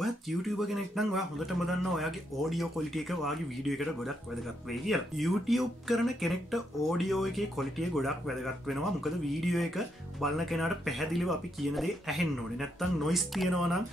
ඔය YouTube කෙනෙක් නම් හොඳට මදන්න ඔයාගේ ඕඩියෝ කොලිටිය එක වගේ වීඩියෝ එකට ගොඩක් වැදගත් වේ කිය YouTube කරන කෙනෙක්ට ඕඩියෝ එක කොලිටිය ගොඩක් වැදගත් වෙනවා. මොකද වීඩියෝ එක බලන්න කෙනට පැහැදිලිව අපි කියනදේ ඇහෙන් ඕන. නැත්තම් නොයිස් තියෙනවනම්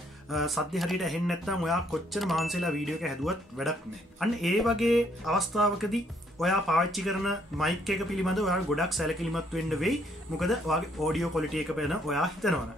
සද්‍ය හරිට එහෙන් නැත්තම් ඔයා කොච්චර මාන්සේලා වීඩියෝ එක හැදුවත් වැඩක්නෑ අන්න ඒ වගේ අවස්ථාවකදී ඔයා පාච්චි කරන මයික එක පිළිබඳ ඔයා ගොඩක් සැලකිලිමත් වෙන්න වෙයි. මොකද වගේ ඕඩියෝ කොලිටිය එක පෙන ඔයා හිතනවන.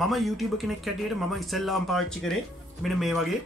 මම YouTube කෙනෙක් හැටියට ම ඉස්සල්ලාම් පාච්චි කරේ මෙන මේ වගේ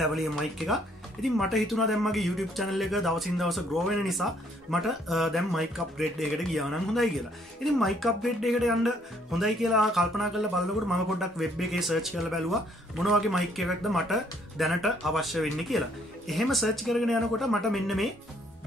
ලැවලිය මයික් එක ඉතින් මට හිතුන දැම්මගේ YouTube චනල එක දවසින් දවස ග්‍රෝවෙන නිසා මට දැම් මයිකප් රෙඩ් එකට කියවන හොඳයි කියලා. ඉති මයිකප් රෙඩ් එකට යන්න හොඳයි කියලා කල්පන කල බලකට ම පොඩක් වෙබ් එක සර්ච් කල බැලවා. මොනවගේ මයික එකක්ද මට දැනට අවශ්‍ය වෙන්න කියලා. එහෙම සර්ච් කරගෙන යනකොට මට මෙන්න මේ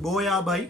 බෝයා බයි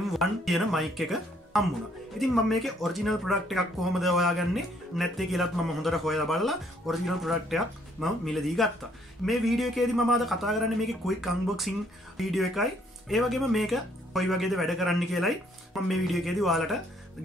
M1 කියන මයික් එක අම්මුණ ඉතින් ම මේක ඔරිිනල් ප්‍රඩක්් එකක් කොහොමද ඔයාගන්නේ නැත්තේ කියලත් ම හොඳර හොය බලලා ඔරිිනල් ප්‍රඩක්ටයක් ම මිලදී ගත්තා. මේ වීඩියෝ එකේද මද කතා කරන්න මේක කුයි කංබොක්සිං වීඩියෝ එකයි. ඒවගේම මේක පොයි වගේද වැඩ කරන්න කියලයි ම මේ වීඩියෝ එකේද වාලට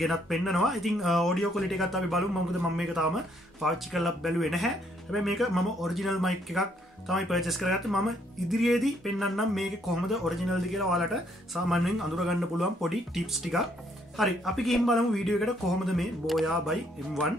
ගෙනත් පෙන්න්නවා. ඉතින් ෝඩියෝ කොලිට එකත් අපි බලු මකද ම එක තාම පාච්චි කරලක් බැලුව එනහැ හැබ මේක මම ඔරිජිනල් මයික් එකක් තමයි පචස් කරගත ම ඉදිරියේදී පෙන්න්නම් මේක කොහමද ඔරිජිනල්දි කියලා වාලට සාමාන්‍යෙන් අඳුරගන්න පුළුවන් පොඩි ටිප්ස් ටික හරි අපි ගේම් බලමු වීඩියෝ එකට කොහොමද මේ බෝයා බයි M1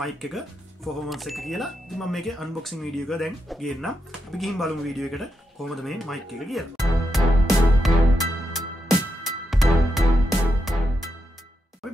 මයික් එක ෆොහොමන්ස එක කියලා. ම මේක අන්බොක්සිං වීඩියෝක දැන් ගන්න අපි ගිහිම් බලමු වීඩියෝ එකට කොහොමද මේ මයික් එක කියලා.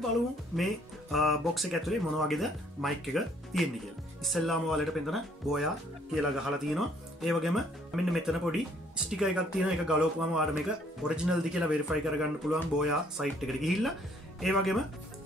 බලමු මේ බොක්ස ඇතුලේ මොනවගේද මයික් එක තියෙන්නේ කියල. ඉස්සල්ලාම වලට පෙන්තන බෝයා කියලා ගහලා තියෙනවා. ඒවගේම මෙන්න මෙතන පොඩි ස්ටික එකක් තියෙන එක ගලෝකම වාරම එක ඔරිජිනල්දි කියලා වෙරිෆයි කරගන්න පුළුවන් බෝයා සයිට් එකට ගිහිල්ල. ඒවගේම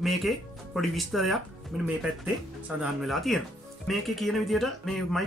මේකේ පොඩි විස්තරයක් මෙ මේ පැත්තේ සඳහන් වෙලා තියෙන මේක කියන විදියට මේ මයි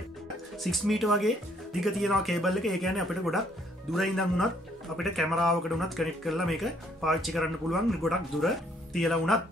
6 මීට වගේ දිග තියෙනවා කේබල්ල එක. ඒකන අපිට ගොඩක් දුරයිඉදම් වුණත් අපිට කැමරාවකට උනත් කනෙක් කරලා මේක පාච්චි කරන්න පුළුවන්. ගොඩක් දුර තියලා වනත්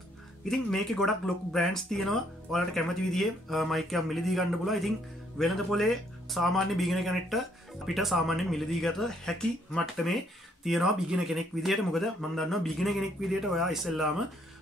ඉතින් මේක ගොඩක් ලොක් බ්‍රන්ඩ්ස් තියෙනවා. ඔලට කැමති විදිිය මයිකයක් මිලිදී ගන්න පුලා ඉතින් වෙනද පොලේ සාමාන්‍ය බිගෙන කනෙක්ට අපිට සාමාන්‍යෙන් මිලදීගත හැකි මට්ට මේ තියෙනවා බිගෙන කෙනෙක් විදිට මොකද මන්දන්න බිගෙන කෙනෙක් විදිට ඔයා ඉස්සල්ලාම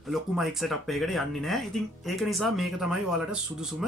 ලොකු මයික්සට අපේකට යන්නේ නෑ ඉතින් ඒක නිසා මේක තමයි ඔයාලට සුදුසුම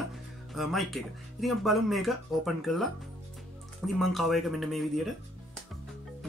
මයික් එක. ඉතින් බලුම් මේක ඕපන් කරලා. ඉතින්මං කවයක මෙන්න මේ විදියට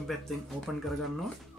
පැත්තෙන් ඕපන් කරගන්නවා.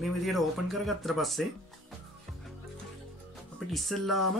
මේ විදියට ඕපන් කරගත්තර පස්සේ අපට ඉස්සල්ලාම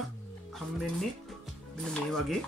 හම්බෙන්නේ මෙ මේ වගේ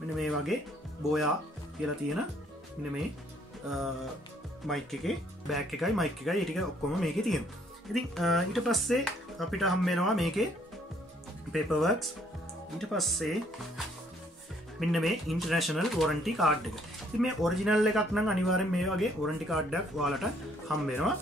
මෙන මේ වගේ බෝයා කියලා තියෙන මෙ මේ මයික් එක බෑක් එකයි මයික් එකයි. ඒටික ඔක්කොම මේක තියෙන ඉතින් ඊට පස්සේ අපිට හම්බෙනවා මේකේ පේපවර්ක්ස් ඊට පස්සේ මෙන්න මේ ඉන්ටර්නශනල් ෝරන්ටි කාඩ් එක. ති මේ ඔරිජිනල් එකක් නම් අනිවාරෙන් මේ වගේ ඔරන්ටි කාඩ්ඩක් වාලට හම්බෙනවා.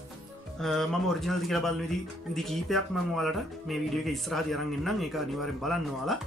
ම ෝර්ජනල් දිකර බල විදි විදි කීපයක් මං වාලට මේ විඩියක ඉස්රහ අරන්ගන්නම් එක අනිවාරෙන් බලන්නවාලා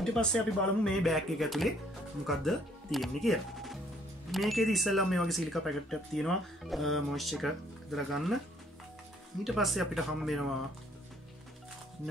ඉට පස්සේ අපි බලමු මේ බෑක් එක ඇතුළේ මොකක්ද තියෙන්නේ කිය මේකෙද ඉස්සල්ලම් මේ වගේ සිලික පැකට්ටක් තියෙනවා. මොශ්්‍යක දරගන්න ඊට පස්සේ අපිට හම්බෙනවා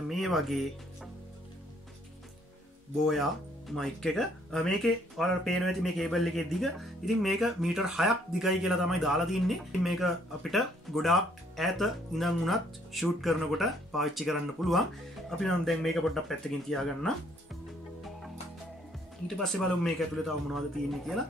මේ වගේ බෝයා මයික් එක. මේක ඔල පේන ඇති මේ කේබල්ල එක දිග. ඉතින් මේක මීටර් හයක් දිගයි කියලා තමයි දාලා තින්නේ. මේක අපිට ගොඩක් ඇත ඉඳං වුනත් ෂූට් කරනකොට පාච්චි කරන්න පුළුවන්. අපි නම් දැන් මේක පොඩ්ඩක් පැත්තකින් තියාගන්න. ඊට පස්සේ බලු මේ ඇතුළ තව මොවාද තියෙන්නේ කියලා.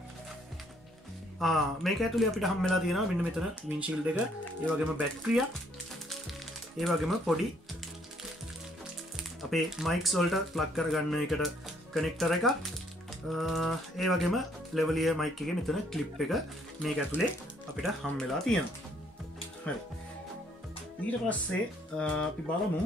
මේක ඇතුළේ අපිට හම්මලා තියෙන මෙන්න මෙතන විංශිල් දෙක ඒවගේම බැක්ට්‍රිය ඒවගේම පොඩි අපේ මයික් සොල්ට ප්ලක් කරගන්න එකට කනෙක්ටර එක ඒ වගේම ලෙවලිය මයික එක මෙතන කලිප් එක මේ ඇතුළේ අපිට හම් වෙලා තියෙන ඊට පස්සේ අපි බලමු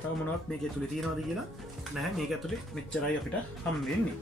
තවමනත් මේක තුළි තියෙනවාද කියලා. නැහැ මේක ඇතුළේ මෙච්චරයි අපිට හම් වෙන්නේ.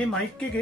ඒ මයික් එක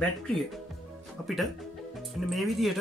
බැට්‍රිය අපිට. මේ විදියට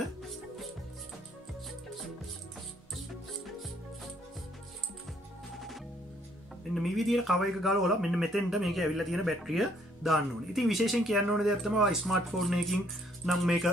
මේ විදිර කවයි ගලෝල මෙන්න මෙතෙන්ට මේක ඇවිල්ල තියෙන බැට්‍රිය දාන්නන ඉතින් විශේෂෙන් කියන්න ඕන ඇත්තම ස්මර්ට් ෆෝර්න එකින් නම් මේක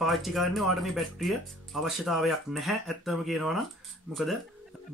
පාච්චිකාරන්න වාට මේ බැට්‍රිය අවශ්‍යතාවයක් නැහැ. ඇත්තම කියනවන මොකද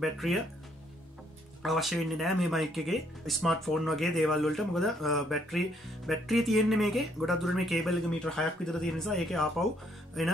බැට්‍රිය අවශ්‍ය වෙන්න නෑ මේ මයිකගේ ස්මර්ට ෆෝන් වගේ දේවල්වලට මොකද බැට්‍රී බැට්‍රිය තියන්නේ මේක. ගොඩ දුරම කේබල්ග මීට හයක් විතර තියෙන නිසා එක ආපව් එන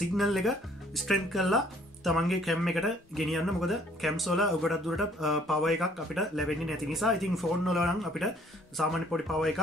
සිගනල් එක ස්ට්‍රෙන්් කල්ලා තමන්ගේ කැම් එකට ගෙනියන්න. මොකද කැම්සෝල ඔගටත් දුරට පව එකක් අපිට ලැබෙන්නේ නැති නිසා. ඉතින් ෆෝන් නොලනම් අපිට සාමාන්‍ය පොඩි පව එකක්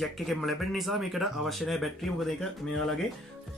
ජැක් එකෙම ලැබෙන නිසා මේකට අවශ්‍යනය බැට්‍රී මොකද එක මේයාලගේ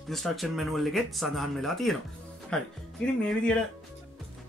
ඉන්ස්ට්‍රක්ෂන් මැනුවල් එකෙත් සඳහන් වෙලා තියෙනවා. හරි. ඉතින් මේ විදියට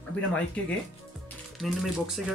අපිට මයික් එකගේ මෙන්න මේ බොක්ස එක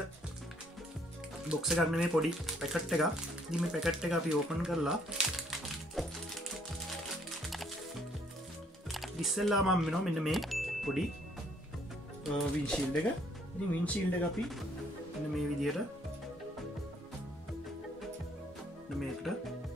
බොක්ස ගන්න මේ පොඩි පැකට් එක දිම පැකට් එක අපි ඕපන් කරලා ඉස්සල්ලා මම් වෙනවා මෙන්න මේ පොඩි Uh, විංශිල්ඩ එක. ඉති විංශිල්ඩ අපි එන්න මේ විදියට මේකට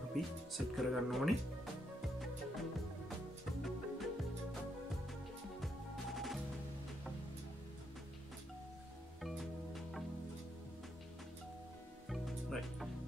අපි සෙට් කරගන්න ඕනේ.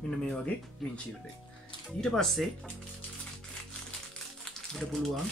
මෙන්න මේ වගේ විංචිල්ඩ ඊට පස්සේ පුළුවන්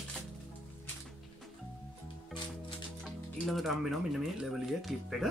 ඊළඟට අම්බෙනවා මෙන්න මේ ලෙවලිය කිප් එක.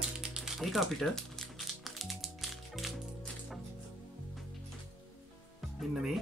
ඒ අපිට මෙන්න මේ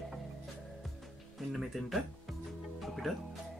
මෙන්න මෙතෙන්ට අපිට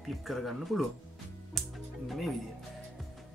කලිප් කරගන්න පුළුවන්. එන්න මේ විදිිය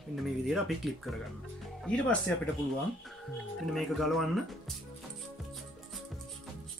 එන්න මේ විදිර අපි කලිප් කරගන්න. ඊට පස්සේ අපිට පුළුවන් එන්න මේක ගලවන්න.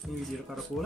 විදිර කරකෝල.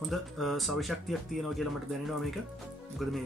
හොඳ සවිශක්තියක් තියනෝ කියලමට දැනවා මේක. ගොද මේ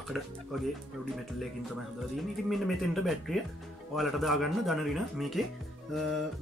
යකඩ වගේ රඩි මැටල්ලකින් තම හදදීම ඉතින් මෙන්න මෙතෙන්ට බැට්‍රිය ඔයාලට දාගන්න දනරින මේකේ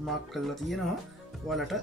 මක් කල්ලා තියෙනවා. ඔයාලට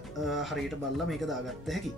හරියට බල්ල මේක දාගත්ත හැකි.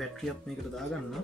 බැට්‍රියත් මේකට දාගන්න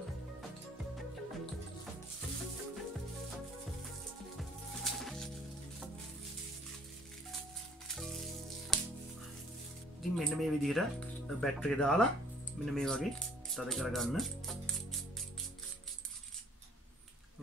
මෙන්න මේ විදිහට බැට්‍රිය දාලා මෙන්න මේ වගේ තද කරගන්න.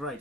රයි්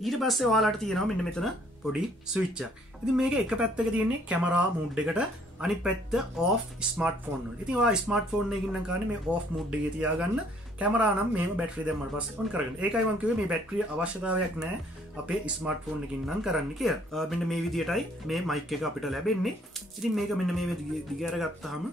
ඊට පස්සේ වාලාට තියෙනවා මෙන්න මෙතන පොඩි ස්විච්ච ඉති මේක එක පැත්තක තියන්නේ කැමරා මුඩ් එකට. අනි පැත්ත ඕ ස්මර්ට ෆෝන් ඉති වා ස්මර්ට ෆෝන් එකගන්න කාන මේ ඕ් මුඩ් එක තියාගන්න. කැමරනම් මේ බැට්‍රි දෙම පස් ඔන් කරගන්න. ඒකයිවන්කිව මේ බැට්‍රිය අවශ්‍යතාවයක් නෑ අපේ ස්මර්ට ෆෝන් එකින් නම් කරන්න කිය මෙන්න මේ විදිටයි මේ මයික් එක අපිට ලැබෙන්නේ. ඉතින් මේක මෙන්න මේ දිගර ගත්තහම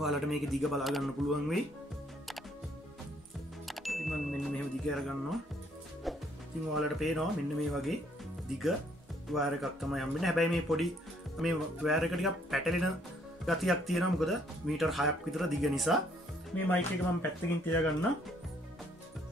වාලට මේක දිග බලාගන්න පුළුවන් වෙයි. මෙන්න මෙම දිගරගන්නවා ඉතින් වාලට පේනවා මෙන්න මේ වගේ දිග වාරකක්තම යම්බෙන හැබැයි මේ පොඩි මේ වෑරකටික පැටලෙන ගතියක් තියෙන මොකද මීටර් හයක් විතර දිග නිසා. මේ මයික එක මම් පැත්තකින් තියගන්න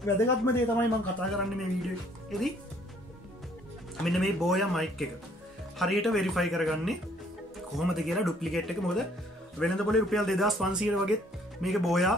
වැදගත්ම දේ තමයි මං කතා කරන්න මේ වීඩිය එදී මෙන්න මේ බෝය මයික් එක. හරියට වෙරිෆයි කරගන්නේ කොහොමද කියලා ඩුප්ලිකේට් එක. මොද වෙනද පොලි රුපියල් දෙදස් වන්සීර වගේ මේක බෝයා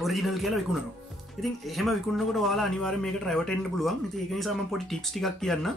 ඔරිජිනල් කියලා විකුණනවා. ඉතින් එහම විකුණකට වාලා අනිවාර මේක ්‍රවටෙන්ට පුළුවන්. ති එක නිසාම පොටි ටිප්ස් ටික් කියන්න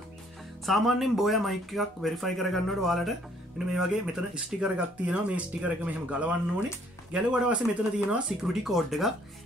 සාමාන්‍යෙන් බෝය මයික එකක් වෙරිෆයි කරගන්නට වාලට මෙ මේ වගේ මෙතන ස්ටිකරගක් තියන මේ ස්ටිකරක මෙහම ගලවන්න ඕනේ. ගැලවට වස මෙතන තියෙනවා සිකරටි කෝඩ් එක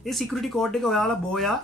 ඒ සිකරටි කෝඩ් එක ඔයාලා බෝයා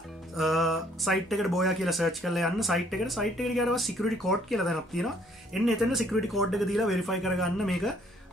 සයිට බෝය කියල සර්ච් කල යන්න. සයිට එක සයිට ගරව සිකරටි කෝඩ් කියල දැනක් තියෙන එන්න එතන සිකරටි කෝඩ් එක දීලා වෙරිෆයි කරගන්න මේක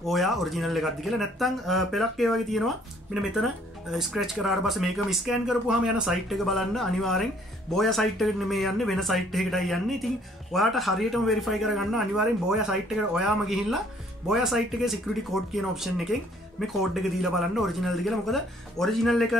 ඔය ඔරිිනල් එකක්දි කියලා. නැත්තං පෙලක් ඒවගේ තියෙනවා. මෙන මෙතන ස්ක්‍රච් කරට පස මේක මිස්කෑන් කරපුහම යන සයිට් එක බලන්න. අනිවාරෙන් බෝය සයිට්ට මේ යන්න වෙන සයිට් එකට යන්න. ඉතින් ඔයාට හරියට වෙරිෆයි කරගන්න. අනිවාරෙන් බෝය සයිට් එක ඔයාම ගිහිල්ලා බෝය සයිට් එක සිකරටි කෝඩ් කියන ඔප්ෂන් එකෙන් මේ කෝඩ් එක දීල බලන්න ඔරිජිනල් කියල. මොකද ඔරිජිනල් එක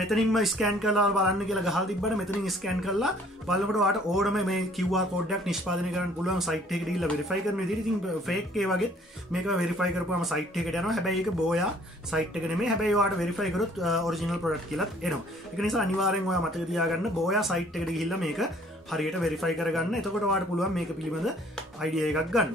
මෙතනින්ම ස්කෑන් කලා බලන්න කියලා ගහල් තිබට මෙතනින් ස්කෑන් කල්ලා බලකට වාට ඕඩම මේ කිව කෝඩක් නිස්පාදන කරන පුළුවන් සයිට් එක ල වෙරිෆයි කරන ති ෆේක්ේ වගේ මේක වෙරිෆයි කරපුම සයිට් එකට යන හැබැයි බෝය සයිට් එකන මේ හැබයිවාට වෙරිෆයි කරත් ඔරිජිනල් පොඩක් කියලත් එනවා. එක නිසා අනිවාරෙන් ඔය මතක තියාගන්න බෝය සයිට් එකට හිල්ල මේක හරියට වෙරිෆයි කරගන්න. එතකොට වාට පුළුවන් මේක පිළිබඳ අයිඩිය එකක් ගන්න.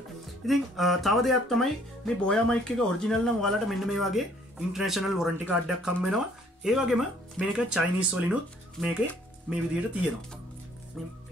ඉතින් තව දෙයක් තමයි මේ බෝයමයික එක ඔරිජිනල්නම් වලට මෙන්න මේ වගේ ඉන්ට්‍රේෂනල් වොරන්ටි කාඩ්ඩක් කම්බෙනවා ඒවගේම මේක චයිනිස් වලිනුත් මේක මේ විදියට තියෙනවා.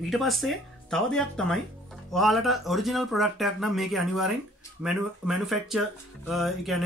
ඊට පස්සේ තව දෙයක් තමයි ඔයාලට ඔරිජිනල් ප්‍රඩක්ටයක් නම් මේක අනිවාරෙන් මැනුෆෙක්ච එකන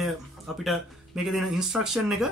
අපිට මේක දෙන ඉන්ස්ට්‍රක්ෂන් එක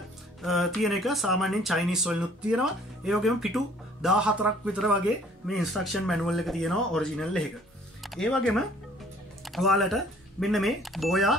තියෙන එක. සාමාන්‍යෙන් චයිනිස් වල්නුත් තියෙනවා. ඒෝගේම පිටු දා හතරක් විතර වගේ මේ ඉන්ස්ට්‍රක්ෂන් මැනුවල් එක තියෙනවා ඔරිජිනල් එක. ඒවගේම ඔයාලට මෙන්න මේ බෝයා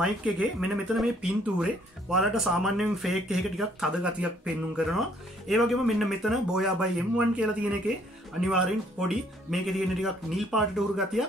මයික් එක මෙන මෙතන මේ පින්තූරේ වාලට සාමාන්‍යයෙන් ෆේක් එක ටිකක් තද ගතියක් පෙන්නුම් කරනවා. ඒවගේම මෙන්න මෙතන බෝයා බයි එම්ුවන් කියලා තියෙන එක අනිවාරෙන් පොඩි මේක තියෙන ටිකක් නිල් පාට ුරු ගතිය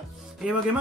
ඒවගේම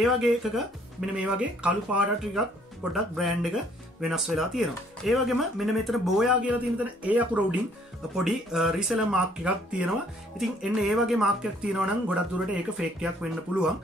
ඒවගේ එකක මෙන මේ වගේ කළු පාට ටිකක් පොඩක් බ්‍රෑන්් එක වෙනස් වෙලා තියෙනවා. ඒවගේම මෙන්න මෙතන බෝයා කියලා තිනතන ඒ අකු රෝඩිං පොඩි රිසල මාක් එකක් තියෙනවා. ඉතින් එන්න ඒවගේ මාක්‍යයක් තියෙනවනම් ගොඩක් දුරට ඒක ෆේක්ටයක් වෙන්න පුළුවන්.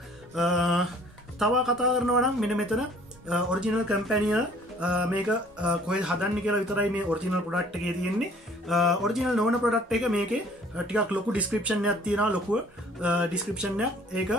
තවා කතා කරනවනම් මෙන මෙතන ඔරිජිනල් කම්පැනිය මේක කොය හදන්න කියලා විතරයි මේ ඔරිජිනල් පොඩක්් එක තියෙන්නේ. ඔරිජිනල් නොවන පොඩක්් එක මේක ටිකක් ලොකු ඩිස්ක්‍රපෂන්යක් තියෙන ලොකුව ඩිස්ක්‍රපෂන්යක් ඒක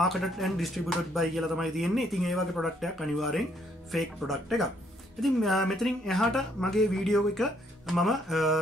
මාකට ඩිස්ට්‍රිබියට් බයි කියලා තමයි තියෙන්නේ. ඉතින් ඒවගේ පොඩක්ටයක් අනිවාරෙන් ෆේක් පොඩක්් එක ඉතින් මෙතරින් එහාට මගේ වීඩියෝ එක මම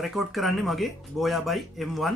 රෙකෝඩ් කරන්න මගේ බෝයා බයි M1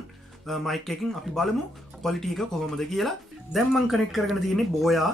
මයික් එකින් අපි බලමු කොලිටියක කොහොමද කියලා. දැම්මං කනෙක් කරගෙන තියෙන්නේ බෝයා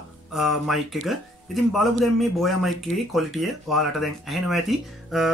මයික් එක. ඉතින් බලපු දැම් මේ බෝය මයිකේ කොලිටිය වාලට දැන් ඇහෙනව ඇති.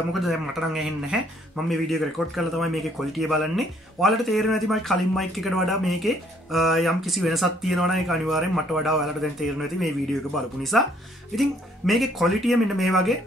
මොකද දැ මටරන් ඇහෙන්න හැ ම විඩිය රෙකොඩ් කල තමයි මේක කොලිටිය බලන්නේ. වාලට තේරන ඇතිමයි කලින් මයික් එකට වඩා මේක යම් කිසි වෙනසත් තියනවන අනිවාරෙන් මට වඩා වලට දැන් තේරන ඇති මේ වීඩියක බලපු නිසා. ඉතින් මේක කොලිටිය මෙට මේ වගේ.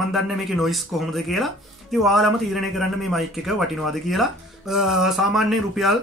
මන්දන්න මේක නොයිස් කොහොමද කියලා. ති වාලම තීරණය කරන්න මේ මයික් එක වටිනවාද කියලා. සාමාන්‍ය රුපියල්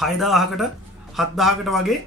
හයිදාහකට හත්දාහකට වගේ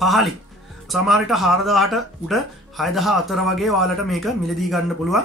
පහලි සමාරට හාරදාට උඩ හයදහ අතර වගේ වාලට මේක මිලදී ගන්න පුළුවන්.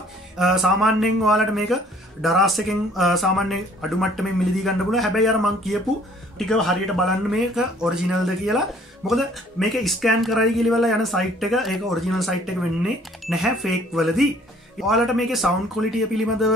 සාමාන්‍යෙන් වාලට මේක ඩරස්සකෙන් සාමාන්‍ය අඩුමටම මිලදී ගන්න පුල හැබැයි අරමං කියපු ටික හරියට බලන්න මේක ඔරිජිනල්ද කියලා. මොකද මේක ස්කෑන් කරයි කිලිවල යන සයිට් එක ඒක ඔරිජිනල් සයිට් එක වෙන්නේ නැහැ ෆේක් වලදී. යාලට මේක සෞන්් කොලිටිය පිළිබඳව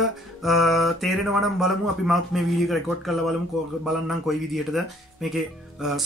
තේරෙනවනම් බලමු. අපි මත් මේ වීඩිය රෙකෝඩ් කල බලමු. බලන්නම් කොයි විදිටද මේක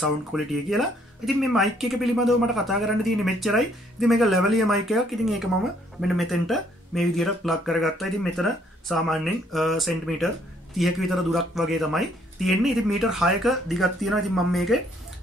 සෞන්් කොලිටිය කියලා. ඉතින් මේ මයික එක පිළිබඳව මට කතා කරන්න තියෙන මෙච්චරයි. ති මේක ලැවලිය මයිකයක් ඉතින් ඒක මම මෙන මෙතෙන්ට මේ විදිර ප්ලක් කරගත්තා. ඉතින් මෙතන සාමාන්‍යෙන් සෙන්ටමීටර් තියක විතර දුරක් වගේ තමයි තියෙන්නේ. ඉති මීටර් හයක දිගත් තියෙන ඉතින් මම මේක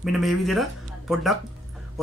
මෙන මේ විදිර පොඩ්ඩක්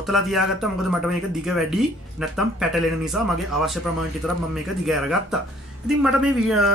ඔතලා තියාගත්ත. මොකද මට මේක දිග වැඩි නැත්තම් පැටලෙන නිසා මගේ අවශ්‍ය ප්‍රමාණටි තර ම මේක දිගරගත්තා ඉතින් මට මේ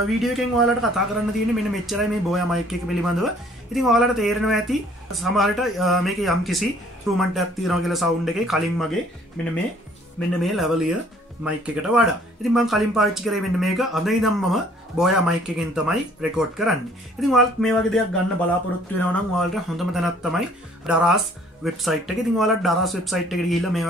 වීඩියෝකෙන් වාලට කතා කරන්න තියෙන මෙන මෙච්චරයි මේ බෝය මයික එක පිළිබඳව. ඉතින් වාලට තේරෙනවා ඇති සමහරට මේක යම් කිසි රූමන්ට ඇත්තිරන කියල සවුන්් එක කලින් මගේ මෙන මේ මෙන්න මේ ලැවලිය මයික එකට වඩා. ඉතින් මං කලින් පාච්චි කරේ මෙන්න මේක. අද ඉදම් මම බෝය මයික එකෙන් තමයි රෙකෝඩ් කරන්න. ඉතින් වල්ත් මේ වගේ දෙයක් ගන්න බලාපොරොත්තු වෙනවනම් වාලට හොඳම තැනත් තමයි ඩරස් වෙබ්සයිට් එක. තින් වාල ඩරස් වෙබ්සයිට් එක හිල්ල මේ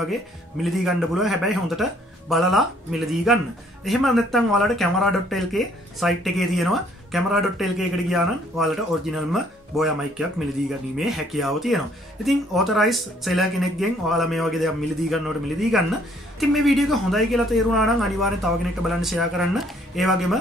වගේ මිලදී ගන්න පුළුව හැබැයි හොඳට බලලා මිලදී ගන්න. එහෙම නැත්තන් වලට කැමරා.ටල්ගේ සයිට් එකේ තියෙනවා. කැමරා.ටල්ක එකට ගියාන වාලට ඔර්ජිනල්ම බෝය මයිකයක් මිලදී ගැනීමේ හැකියාව තියෙනවා. ඉතින් ඕතරයිස් සෙලා කෙනෙක්ගෙන් වාල මේ වගේ දෙයක් මිලදී ගන්නවට මිලදී ගන්න. තින් මේ වීඩියක හොඳයි කියලා තේරුණාන අනිවාරය තවගෙනෙක්ට බලන්න ෂයා කරන්න. ඒවගේම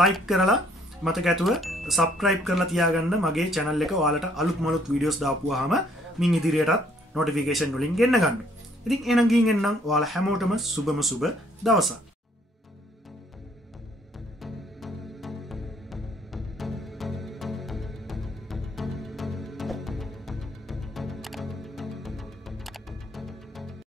ලයික් කරලා මතක ඇතුව සබ්‍රයිප් කරලා තියාගන්න. මගේ චැනල් එක වාලට අලුත් මොලුත් වීඩියෝස් දාපුවාහම මින් ඉදිරියටත් නොටිෆිකේෂන් වලින් ගන්න ගන්න. ඉතින් එනගින් එන්නම් වාල හැමෝටම සුබම සුබ දවසා